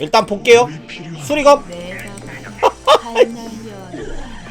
일단 볼게요. 수리검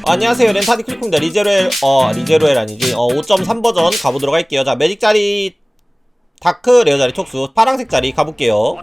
안녕하세요. 렌타디 클리프입니다 리제로엘 어 리제로엘 아니지. 어 5.3 버전 가보도록 할게요. 자 매직 자리 다크 레어 자리 촉수. 파랑색 자리 가볼게요?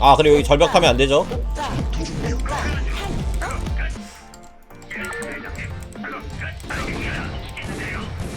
아 그리고 여기 절벽 타면 안되죠?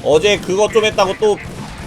어제 그거 좀 했다고 또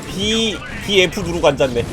B, BF 누르고 앉았네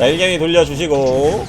자 일경이 돌려주시고.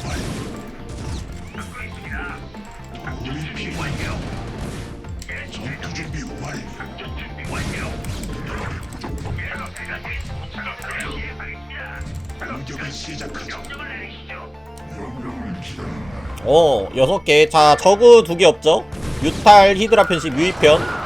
어 여섯 개자 저그 두 개 없죠? 유탈 히드라 편식 유이편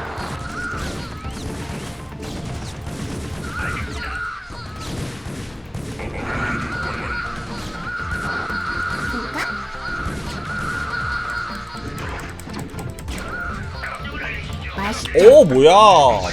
오 뭐야.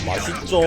맛있죠?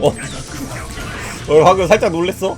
어, 어 방금 살짝 놀랬어?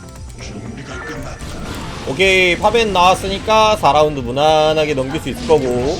오케이 파벤 나왔으니까 4라운드 무난하게 넘길 수 있을 거고.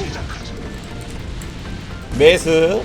메스.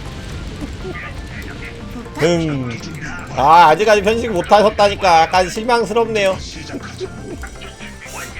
흠아 아직까지 편식 못하셨다니까 약간 실망스럽네요.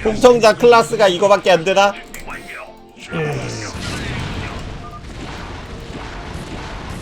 홍청자 클라스가 이거밖에 안되나?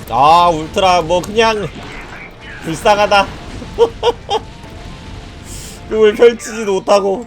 아 울트라 뭐 그냥 불쌍하다. 꿈을 펼치지도 못하고.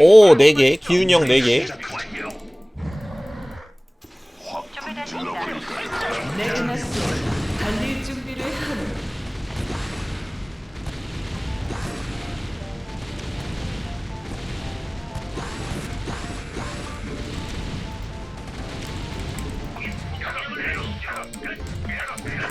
오 4개. 기운형 4개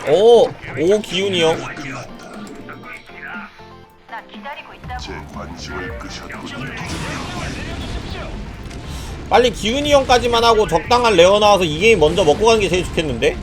오! 오 기운형 제 관심을 끄셨군요. 빨리 기운이 형까지만 하고 적당한 레어 나와서 이 게임 먼저 먹고 가는 게 제일 좋겠는데?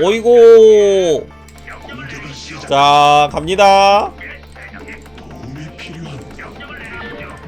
오이고 자 갑니다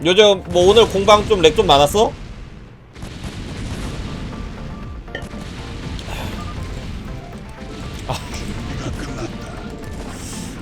요즘 뭐 오늘 공방 좀 렉 좀 많았어?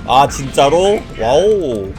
아 진짜로? 와우.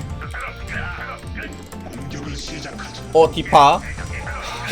어 디파?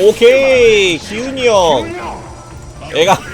오케이 기훈이 형. 애가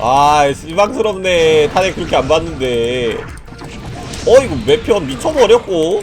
아 실망스럽네. 탄핵 그렇게 안 봤는데 어 이거 매편 미쳐버렸고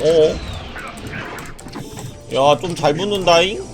어? 야 좀 잘 붙는다잉?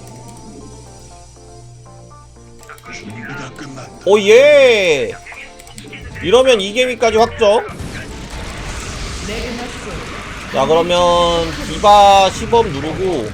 오예 이러면 이게임까지 확정 자 그러면 디바 시범 누르고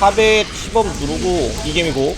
카벳 시범 누르고 이게임이고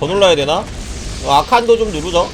더 눌러야 되나? 어, 아칸도 좀 누르죠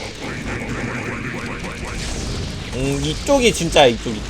음 이쪽이 진짜야 이쪽이.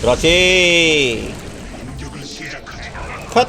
그렇지. 컷!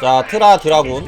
자 트라 드라군.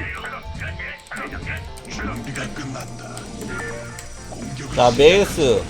자 메우스.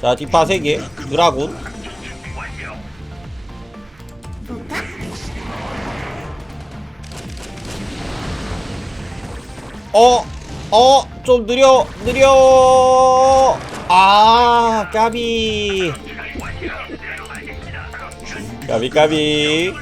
자 디파 3개. 드라군 어, 어, 좀 느려, 느려. 아, 까비. 까비, 까비.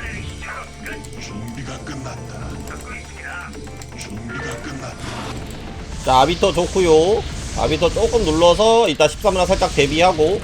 자, 아비터 좋고요. 아비터 조금 눌러서 이따 13라 살짝 대비하고.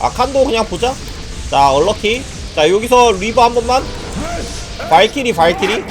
아 칸도 그냥 보자. 자, 얼럭키. 자, 여기서 리버 한 번만. 발키리, 발키리.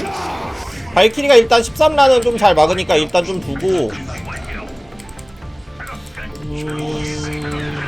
발키리가 일단 13라는 좀 잘 막으니까 일단 좀 두고 음...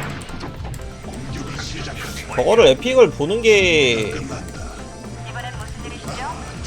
저거를 에픽을 보는 게?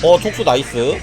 어, 촉수 나이스.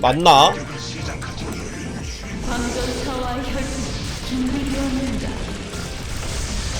맞나?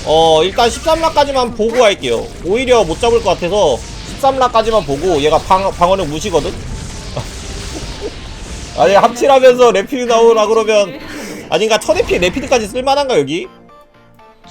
어, 일단 13라까지만 보고 할게요. 오히려 못 잡을 것 같아서 13라까지만 보고 얘가 방, 방어력 무시거든? 아니, 합칠하면서 레피드 나오라 그러면 아닌가 천에피 레피드까지 쓸만한가 여기?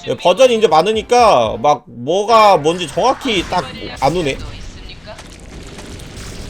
예, 버전이 이제 많으니까 막 뭐가 뭔지 정확히 딱 안 오네.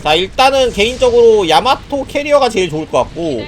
자 일단은 개인적으로 야마토 캐리어가 제일 좋을 것 같고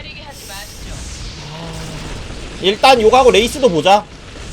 일단 요가고 레이스도 보자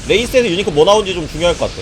레이스에서 유니크 뭐 나온지 좀 중요할 것 같아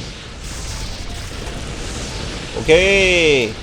오케이.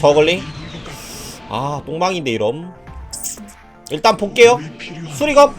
저글링? 아 똥망인데 이럼. 일단 볼게요. 수리검.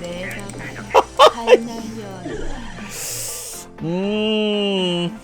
음.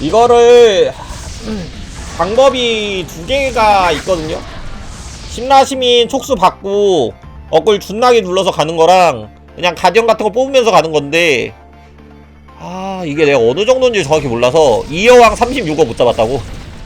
이거를 방법이 두 개가 있거든요. 신라시민 촉수 받고 억을 준나게 눌러서 가는 거랑 그냥 가디언 같은 거 뽑으면서 가는 건데 아 이게 내가 어느 정도인지 정확히 몰라서 이여왕 36억 못 잡았다고.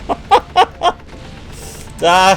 자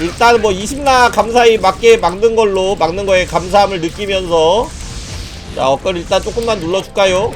일단 뭐 20나 감사히 맞게 막는 걸로 막는 거에 감사함을 느끼면서 자 억걸 일단 조금만 눌러줄까요?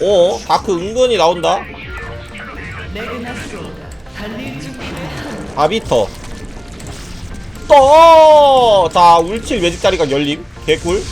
어? 다크 은근히 나온다. 아비터. 떠! 자 울칠 매직다리가 열림. 개꿀.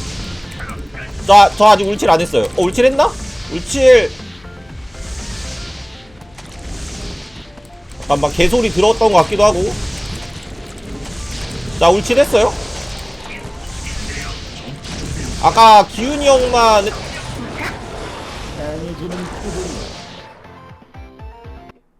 자, 저 아직 울칠 안 했어요. 어 울칠 했나? 울칠. 잠깐 막 개소리 들었던 것 같기도 하고. 자 울칠 했어요? 아까 기훈이 형만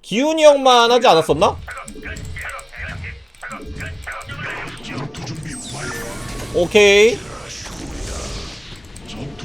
기훈이 형만 하지 않았었나? 오케이.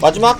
마지막.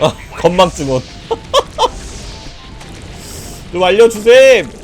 아 건망증원 좀 알려주셈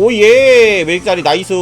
오예 매직자리 나이스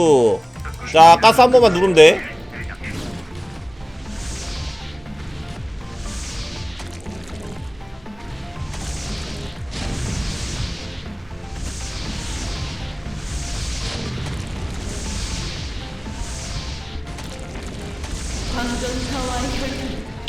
자 가스 한 번만 누르면 돼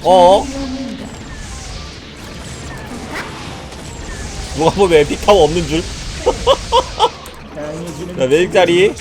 어? 누가 보면 에픽타워 없는 줄? 자, 매직자리.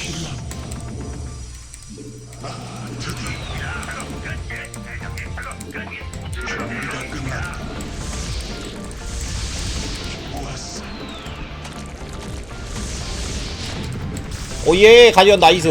오예, 가디언 나이스.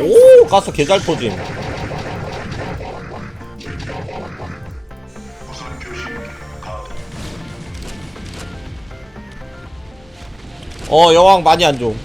오, 가스 개잘 터짐. 어, 여왕 많이 안 좀.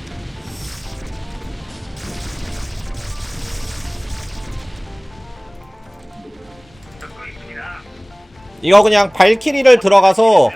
이거 그냥 발키리를 들어가서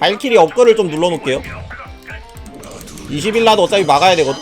발키리 업글을 좀 눌러놓을게요. 20일라도 어차피 막아야 되거든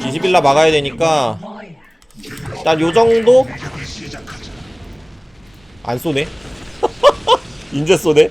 20일라 막아야 되니까 일단 요정도? 안 쏘네? 인제 쏘네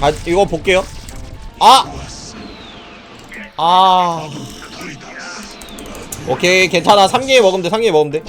아 이거 볼게요. 아! 아. 오케이 괜찮아. 3개 먹으면 돼 3개 먹으면 타이스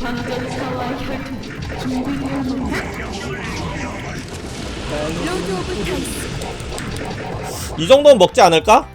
돼이 정도는 먹지 않을까?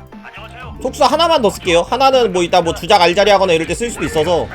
촉수 하나만 더 쓸게요. 하나는 뭐 이따 뭐 주작 알자리 하거나 이럴 때 쓸 수도 있어서.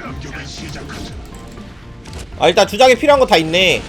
아 일단 주작에 필요한 거 다 있네.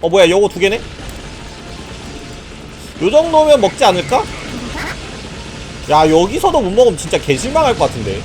어 뭐야 요거 두 개네? 요 정도면 먹지 않을까? 야 여기서도 못 먹으면 진짜 개실망할 것 같은데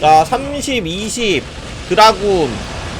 자 30, 20 드라군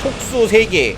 촉수 3개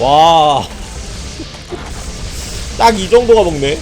와. 딱 이 정도가 먹네.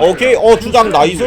오케이, 어, 주장 나이스.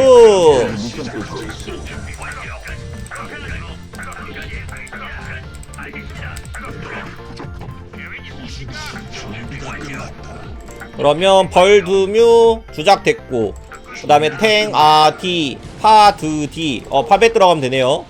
그러면 벌두뮤 주작 됐고 그 다음에 탱, 아, 디, 파, 드, 디 어, 파벳 들어가면 되네요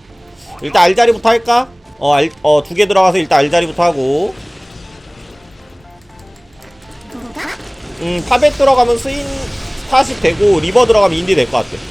일단 알자리부터 할까? 어, 알, 어, 두 개 들어가서 일단 알자리부터 하고 음, 파벳 들어가면 스 타식 되고 리버 들어가면 인디 될 것 같아.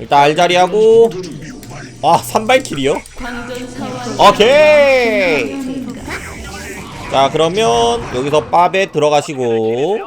일단 알자리 하고. 아, 산발킬이요? 오케이! 자 그러면 여기서 빠베 들어가시고.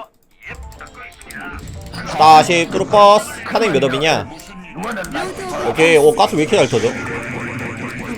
다시 트루퍼스. 탄핵 몇 업이냐? 오케이. 오 가스 왜 이렇게 잘 터져?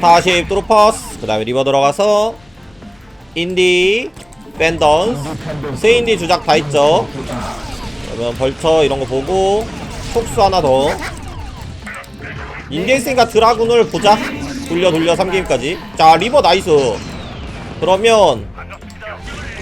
다시 트루퍼스. 그 다음에 리버 들어가서 인디 밴던스 세인디 주작 다 있죠? 그러면 벌처 이런 거 보고 촉수 하나 더. 했으니까 드라군을 보자. 돌려 돌려 3게임까지. 자 리버 나이스. 그러면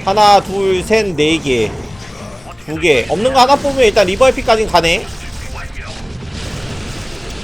하나 둘셋네개. 두 개. 없는 거 하나 뽑으면 일단 리버 에피까지는 가네.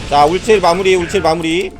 자 울칠 마무리 울칠 마무리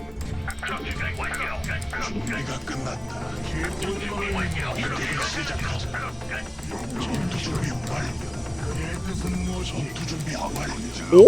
오!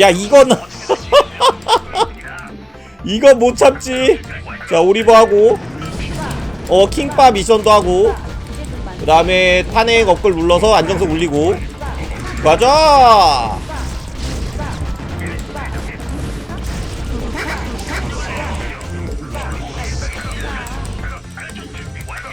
야 이건 이건 못 참지. 자 오리버 하고. 어 킹바 미션도 하고. 그 다음에 탄핵 업글 눌러서 안정성 올리고. 맞아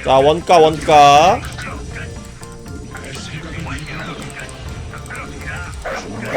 자 원가 원가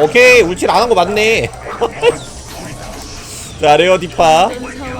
오케이 울칠 안 한 거 맞네. 자 레어 디파.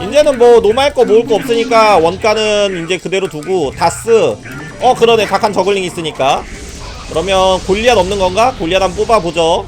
이제는 뭐 노말 거 모을 거 없으니까 원가는 이제 그대로 두고 다스. 어 그러네. 각한 저글링 있으니까. 그러면 골리앗 없는 건가? 골리앗 한번 뽑아보죠.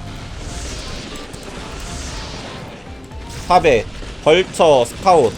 파베 벌처 스카웃.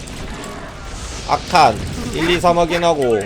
아칸 1, 2, 3 확인하고.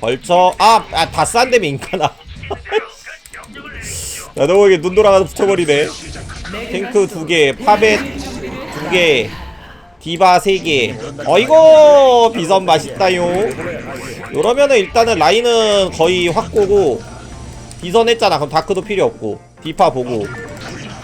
벌처 아! 아 다스 안 되면 인카나 나도 모르게 눈 돌아가서 붙여버리네. 탱크 두 개 파벳 두 개 디바 3개. 어이고 비선 맛있다요. 요러면은 일단은 라인은 거의 확고고 비선 했잖아. 그럼 다크도 필요 없고. 디파 보고.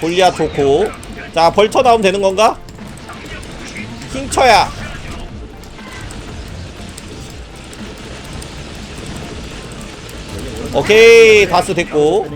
골리앗 좋고. 자 벌쳐 나오면 되는 건가? 킹쳐야. 오케이 다스 됐고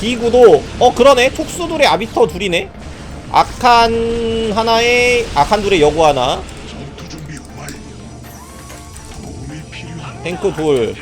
디구도 어 그러네. 촉수돌의 아비터 둘이네. 아칸 하나에 아칸 둘에 여구 하나. 탱크 둘.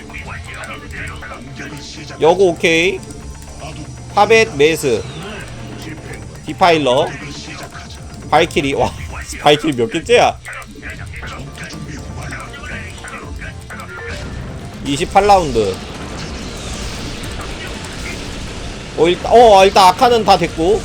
여구 오케이. 파벳 메스. 디파일러. 발키리. 와 발키리 몇 개째야? 전투 준비 완료. 28라운드 어 일단 어 일단 아칸은 다 됐고.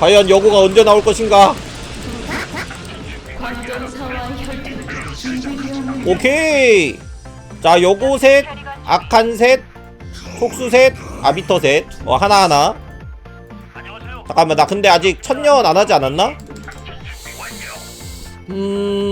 과연 여구가 언제 나올 것인가? 오케이. 자 요거 셋 아칸 셋 촉수 셋 아비터 셋어 하나하나. 잠깐만 나 근데 아직 천년 안 하지 않았나? 음...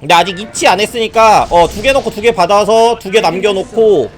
근데 아직 입치 안 했으니까 어 두 개 넣고 두 개 받아서 두 개 남겨놓고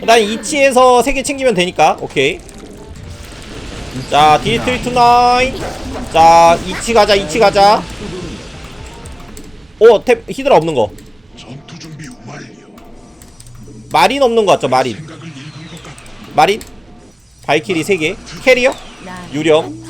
일단 이치에서 세 개 챙기면 되니까 오케이 자 디트리 투나인 자 이치 가자 이치 가자 오탭 히드라 없는 거. 마린 없는 거 같죠 마린. 마린 발키리 3개 캐리어 난 유령.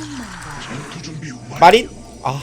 마린? 아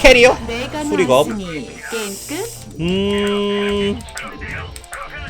캐리어? 게임 끝. 음...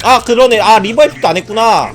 아 그러네. 아 에픽도 안 했구나.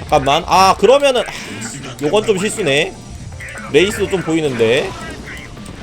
잠깐만. 아 그러면은 하, 요건 좀 실수네. 레이스도 좀 보이는데.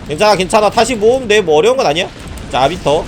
괜찮아 괜찮아. 다시 모으면 돼. 뭐 어려운 건 아니야. 자 아비터.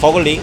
저글링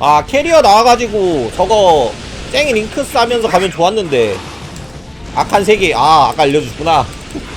아 캐리어 나와가지고 저거 쨍이 링크 싸면서 가면 좋았는데. 악한 세개 아 아까 알려주셨구나.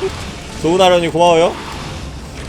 좋은 하련이 고마워요.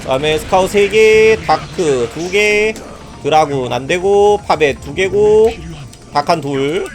그 다음에 스카우 3개 다크 2개 드라군 안되고 파벳 2개고 다칸 둘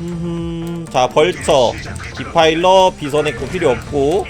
음, 자 벌처. 디파일러 비선에코 필요 없고.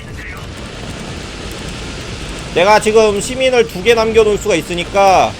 내가 지금 시민을 두 개 남겨놓을 수가 있으니까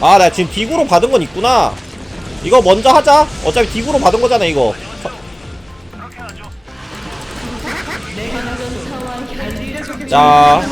아 나 지금 딕으로 받은 건 있구나. 이거 먼저 하자. 어차피 딕으로 받은 거잖아 이거. 자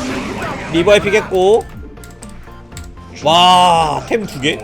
리버 에픽 했고. 와 템 두개?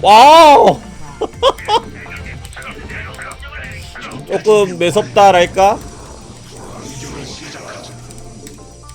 와우! 조금 매섭다랄까?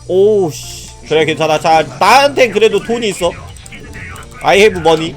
오우씨. 그래 괜찮아. 자 나한텐 그래도 돈이 있어 I have money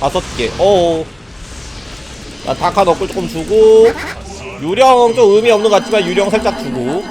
다섯 개. 어. 나 다카 너클 조금 주고 유령 좀 의미 없는 것 같지만 유령 살짝 주고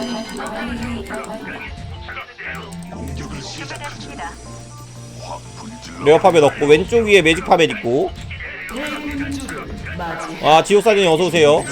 레어팝에 넣고 왼쪽 위에 매직 팝에 있고. 아 지옥사진이 어서오세요.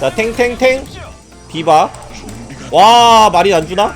자 탱탱탱. 비바. 와 말이 안 주나?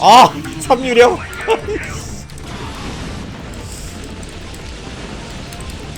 아 참유령?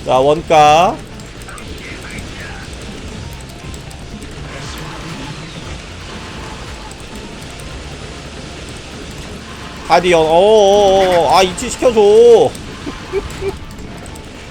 자 원가 가디언. 어어어 아 이치 시켜줘.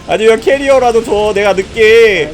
아니면 캐리어라도 줘 내가 늦게.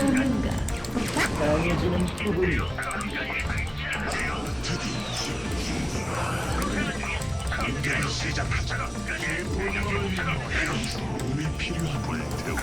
하는가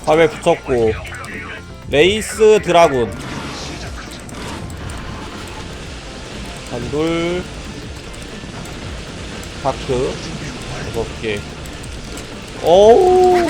밥에 붙였고 레이스 드라군. 단돌. 여섯 개 오우.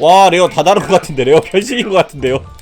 와 레어 다 다른 것 같은데. 레어 변신인 것 같은데요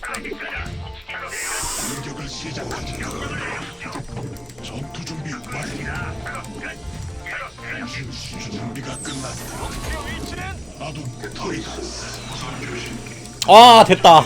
아 됐다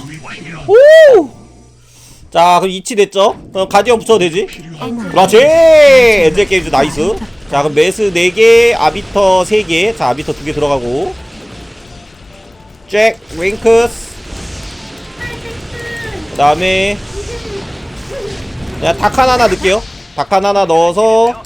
오! 자 그럼 이치 됐죠? 그럼 가디언 붙여도 되지? 그렇지! 엔젤 게임즈 나이스 자 그럼 메스 4개 아비터 3개 자 아비터 2개 들어가고 잭 윙크스 그 다음에 닭한 하나 넣을게요 닭한 하나 넣어서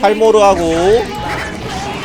탈모르 하고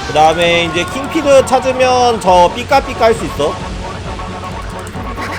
그 다음에 이제 킹피드 찾으면 저 삐까삐까 할 수 있어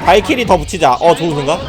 발키리 더 붙이자 어 좋은 생각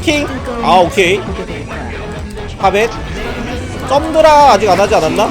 킹? 아 오케이 파벳 점드라 아직 안 하지 않았나?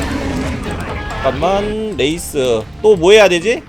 잠깐만 레이스 또 뭐 해야 되지?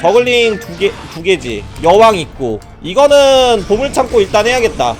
저글링 두 개, 두 개지. 여왕 있고. 이거는 보물 참고 일단 해야겠다.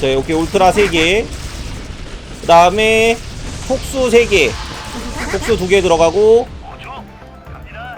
자, 여기 울트라 3개. 그 다음에 폭수 3개. 폭수 2개 들어가고.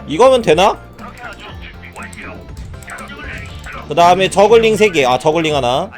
이거면 되나? 그 다음에 저글링 3개. 아, 저글링 하나.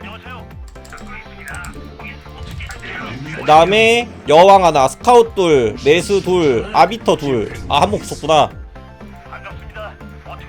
그 다음에 여왕 하나, 스카웃 둘, 매수 둘, 아비터 둘. 아, 한 번 붙었구나.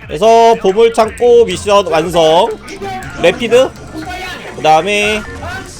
그래서 보물 창고 미션 완성. 레피드. 그 다음에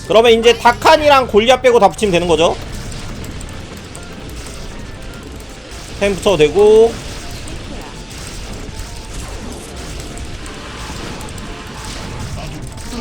그러면 이제 다칸이랑 골리앗 빼고 다 붙이면 되는 거죠 템 붙여도 되고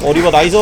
어 리버 나이스.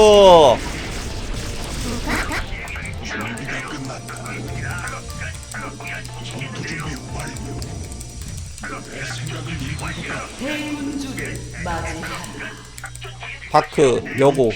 다크 여고?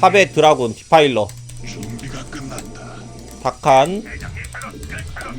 화베 드라군 디파일러. 다칸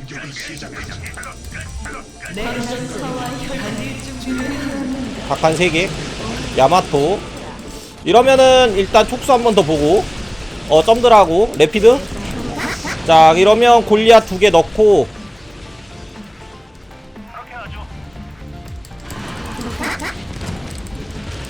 시작하자. 내 혈관을 준비하라. 다칸 3개 야마토 이러면은 일단 촉수 한 번 더 보고 어 점들하고 레피드 자 이러면 골리앗 두 개 넣고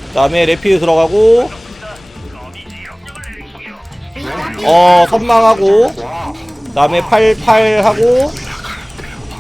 그 다음에 레피드 들어가고 어 선망하고 그 다음에 88 하고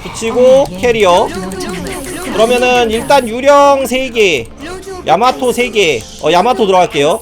붙이고 캐리어. 그러면은 일단 유령 3개 야마토 3개. 어 야마토 들어갈게요.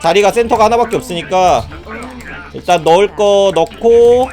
자리가 센터가 하나밖에 없으니까 일단 넣을 거 넣고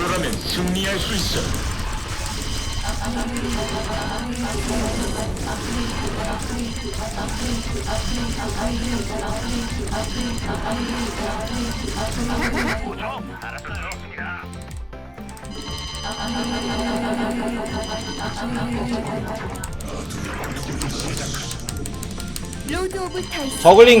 오브 타이스. 저글링?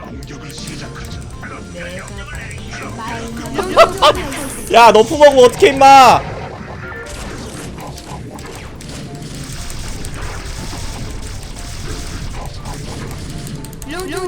공격을 시작하자. 야 너프 먹으면 어떡해 임마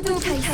타이스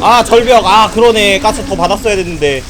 아 절벽. 아 그러네. 가스 더 받았어야 됐는데.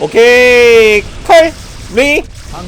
오케이. 컬리?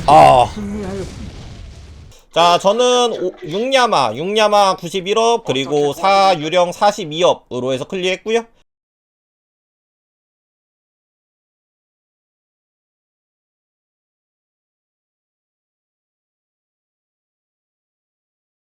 아. 자 저는 6야마. 6야마 91업 그리고 4유령 42업으로 해서 클리어했고요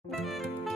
Música